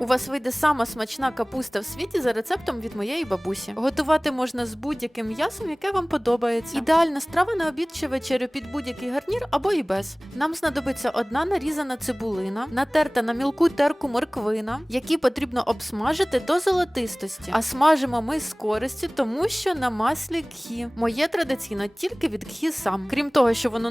У вас вийде сама смачна капуста в світі за рецептом від моєї бабусі. Готувати можна з будь-яким м'ясом, яке вам подобається. Ідеальна страва на обід чи вечерю під будь-який гарнір або і без. Нам знадобиться одна нарізана цибулина, натерта на мілку терку морквина, які потрібно обсмажити до золотистості. А смажимо ми з користю, тому що на маслі кхі. Моє традиційно тільки від кхі сам. Крім того, що воно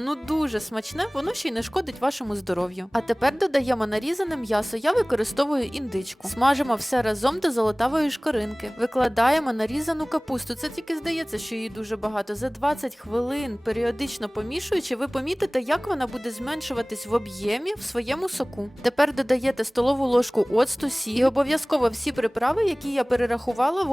ну дуже смачне, воно ще й не шкодить вашому здоров'ю. А тепер додаємо нарізане м'ясо. Я використовую індичку. Смажимо все разом до золотавої шкоринки. Викладаємо нарізану капусту. Це тільки здається, що її дуже багато. За 20 хвилин періодично помішуючи, ви помітите, як вона буде зменшуватись в об'ємі в своєму соку. Тепер додаєте столову ложку оцту, сіль і обов'язково всі приправи, які я перерахувала в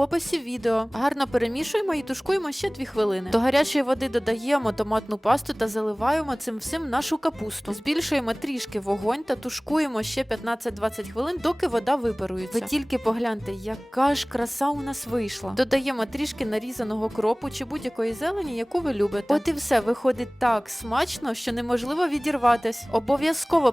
описі відео. Гарно перемішуємо і тушкуємо ще 2 хвилини. До гарячої води додаємо томатну пасту та заливаємо цим всім нашу капусту. Збільшуємо трішки вогонь та тушкуємо ще 15-20 хвилин, доки вода випарується. Ви тільки погляньте, яка ж краса у нас вийшла. Додаємо трішки нарізаного кропу чи будь-якої зелені, яку ви любите. От і все виходить так смачно, що неможливо відірватись. Обов'язково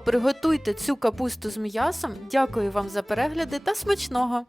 приготуйте цю капусту з м'ясом. Дякую вам за перегляди та смачного!